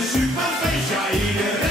je suis.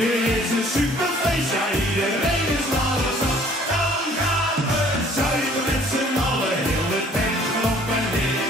Dit is een superfeest, ja iedereen is alles af. Dan gaan we zuiver met z'n allen heel de tent klop en neer.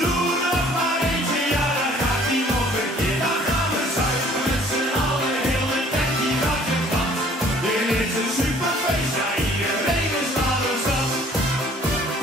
Doe nog maar eentje, ja dan gaat die nog een keer. Dan gaan we zuiver met z'n allen heel de die gaat je plat. Dit is een superfeest, ja iedereen is alles af.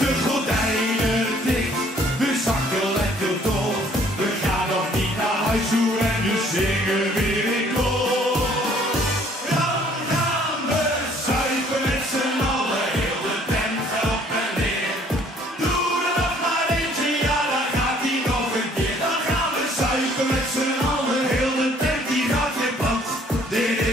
De gordijnen dik, de zakken lekker door. We gaan nog niet naar huis toe en we zingen weer in kool.